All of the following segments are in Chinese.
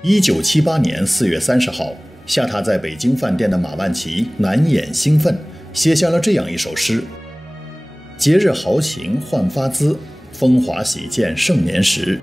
一九七八年四月三十号，下榻在北京饭店的马万祺难掩兴奋，写下了这样一首诗：“节日豪情焕发姿，风华喜见盛年时。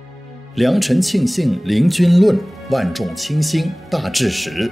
良辰庆幸临君论，万众倾心大志时。”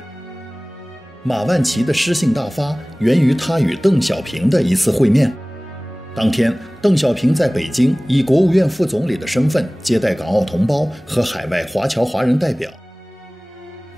马万祺的诗性大发，源于他与邓小平的一次会面。当天，邓小平在北京以国务院副总理的身份接待港澳同胞和海外华侨华人代表。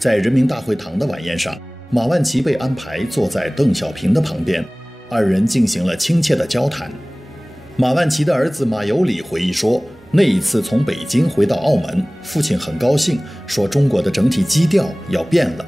在人民大会堂的晚宴上，马万祺被安排坐在邓小平的旁边，二人进行了亲切的交谈。马万祺的儿子马有礼回忆说：“那一次从北京回到澳门，父亲很高兴，说中国的整体基调要变了。”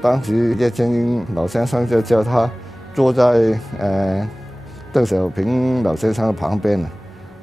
当时叶剑英老先生就叫他坐在呃邓小平老先生的旁边了。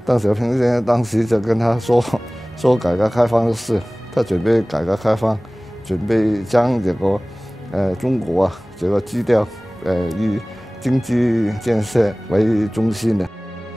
邓小平先生当时就跟他说说改革开放的事，他准备改革开放。准备将这个，呃，中国啊，这个基调，呃，以经济建设为中心的，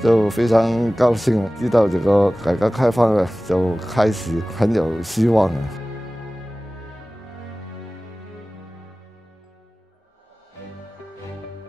就非常高兴，知道这个改革开放了，就开始很有希望了。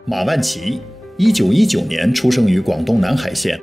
马万祺，一九一九年出生于广东南海县。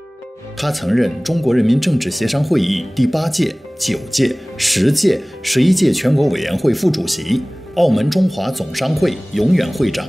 他曾任中国人民政治协商会议第八届、九届、十届、十一届全国委员会副主席，澳门中华总商会永远会长。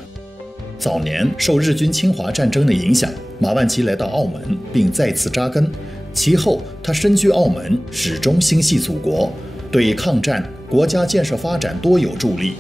早年受日军侵华战争的影响，马万祺来到澳门并再次扎根。其后，他身居澳门，始终心系祖国，对抗战、国家建设发展多有助力。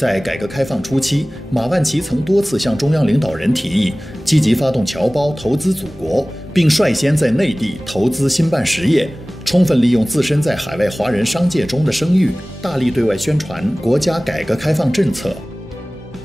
在改革开放初期，马万祺曾多次向中央领导人提议，积极发动侨胞投资祖国，并率先在内地投资兴办实业，充分利用自身在海外华人商界中的声誉，大力对外宣传国家改革开放政策。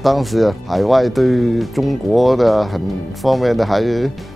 当时海外对中国的很方面的还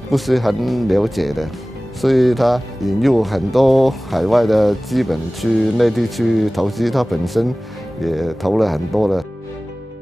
不是很了解的，所以他引入很多海外的资本去内地去投资，他本身也投了很多了。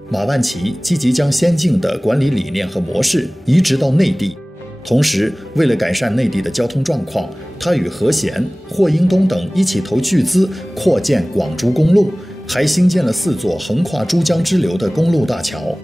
马万祺积极将先进的管理理念和模式移植到内地，同时为了改善内地的交通状况，他与何贤、霍英东等一起投巨资扩建广珠公路，还兴建了四座横跨珠江支流的公路大桥。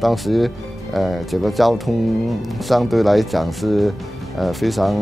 当时，呃，这个交通相对来讲是，呃，非常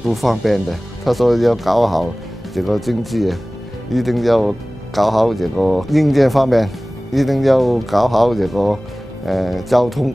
不方便的。他说要搞好这个经济，一定要搞好这个硬件方面。一定要搞好这个呃交通。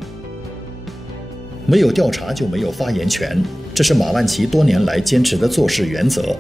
没有调查就没有发言权，这是马万祺多年来坚持的做事原则。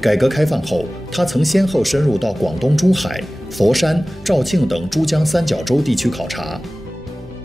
改革开放后，他曾先后深入到广东珠海、佛山、肇庆等珠江三角洲地区考察。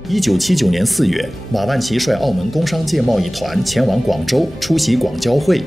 一九七九年四月，马万祺率澳门工商界贸易团前往广州出席广交会，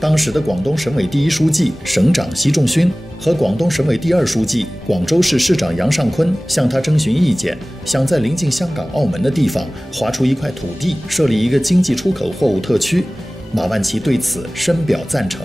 当时的广东省委第一书记、省长习仲勋。和广东省委第二书记、广州市市长杨尚昆向他征询意见，想在临近香港、澳门的地方划出一块土地，设立一个经济出口货物特区。马万祺对此深表赞成。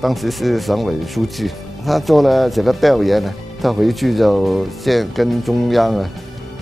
当时是省委书记，他做了这个调研呢，他回去就建跟中央啊，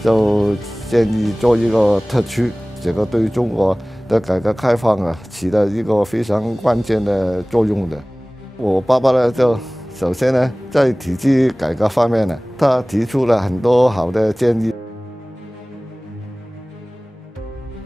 就建议做一个特区，这个对中国的改革开放啊起到一个非常关键的作用的。我爸爸呢就。首先呢，在体制改革方面呢，他提出了很多好的建议。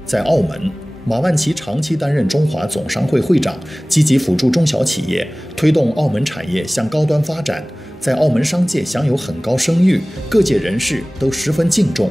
在澳门，马万祺长期担任中华总商会会长，积极辅助中小企业，推动澳门产业向高端发展，在澳门商界享有很高声誉，各界人士都十分敬重。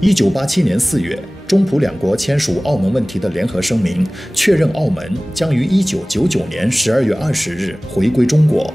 一九八七年四月，中葡两国签署澳门问题的联合声明，确认澳门将于一九九九年十二月二十日回归中国。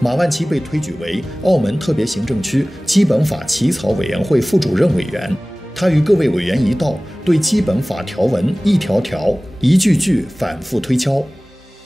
马万祺被推举为澳门特别行政区基本法起草委员会副主任委员。他与各位委员一道，对基本法条文一条条、一句句反复推敲。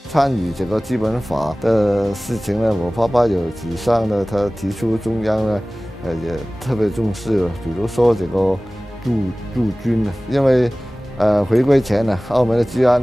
参与这个基本法的事情呢，我爸爸有几项呢，他提出中央呢，呃，也特别重视。比如说这个驻驻军呢，因为呃回归前呢，澳门的治安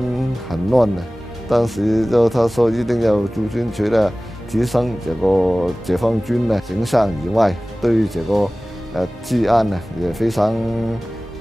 很乱的，当时就他说一定要驻军，除了提升这个解放军的形象以外，对于这个呃治安呢也非常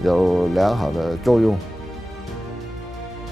有良好的作用。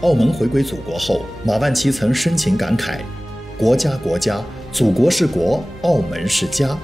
澳门回归祖国后，马万祺曾深情感慨：“国家国家，祖国是国，澳门是家。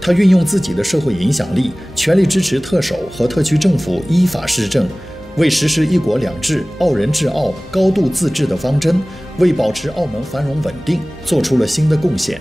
他运用自己的社会影响力，全力支持特首和特区政府依法施政，为实施“一国两制”、澳人治澳、高度自治的方针，为保持澳门繁荣稳定，做出了新的贡献。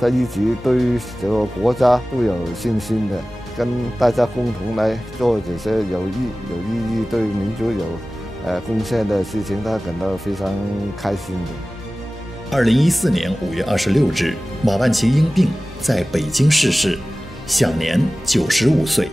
他一直对这个国家都有信心的，跟大家共同来做这些有意有意义、对民族有呃贡献的事情，他感到非常开心的。二零一四年五月二十六日，马万祺因病在北京逝世，享年九十五岁。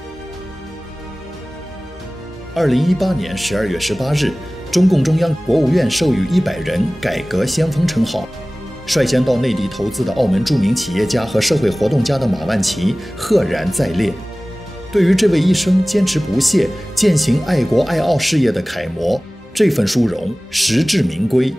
二零一八年十二月十八日，中共中央、国务院授予一百人改革先锋称号。率先到内地投资的澳门著名企业家和社会活动家的马万祺赫然在列。对于这位一生坚持不懈践行爱国爱澳事业的楷模，这份殊荣实至名归。